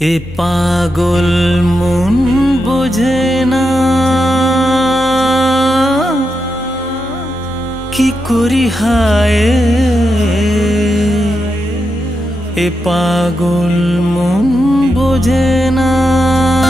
এ পাগল মন বোঝে না। কি করি হায়? এ পাগল মন বোঝে না।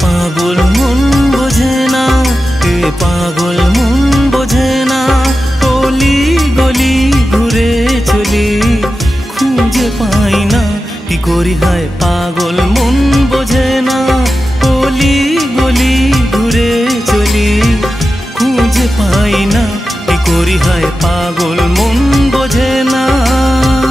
পাগল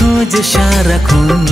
খোঁজে সারাক্ষণ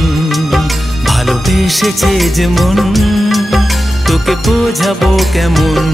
ভালোবেসেছে যে মন, তোকে বোঝাবো কেমন।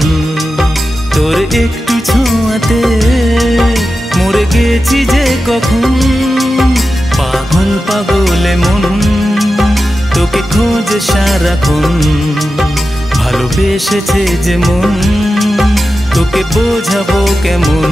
তোর একটু ছোঁয়াতে মরে গেছি যে কখন। পাগল পাগল মন, তোকে খোঁজে সারাক্ষণ ভালোবেসেছে যে মন, তোকে বোঝাবো কেমন।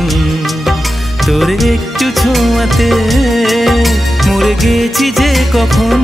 তোর একটু ছোঁয়াতে গেছি যে কখন?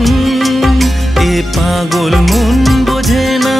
এ পাগল মন বোঝে না,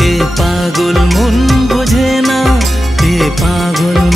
এ পাগল মন বোঝে না, এ পাগল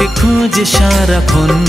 তোকে খোঁজে সারাক্ষণ।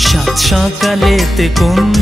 সাত সকালেতে কোন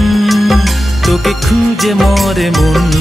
তোকে খুঁজে মরে মন।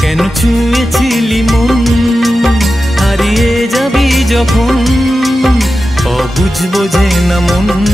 কেন ছুঁয়েছিলি মন? হারিয়ে যাবি যখন? অবুঝ বোঝে না মন।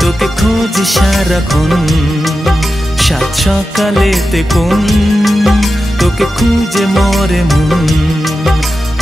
তোকে খোঁজে সারাক্ষণ। সাত সকালেতে কোন তোকে খুঁজে মরে মন।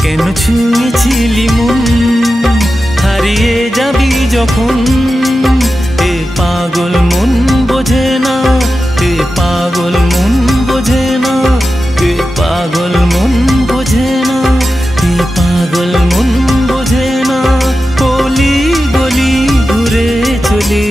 কেন ছুঁয়েছিলি মন? যখন এ পাগল মন বোঝে না, এ পাগল মন বোঝে না, এ পাগল মন বোঝে না, এ পাগল মন বোঝে না। কলি গলি ঘুরে চলি,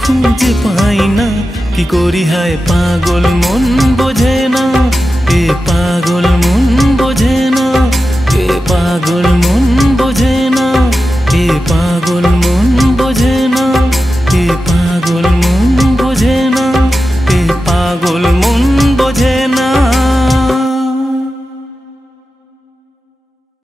খুঁজে পাই না, কি করি হায় পাগল মন বোঝে না, এ পাগল মন বোঝে না, এ পাগল মন